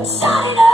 a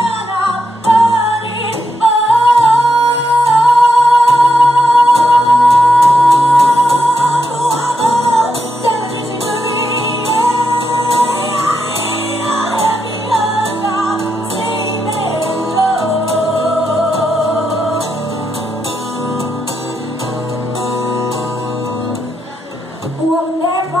Oh, you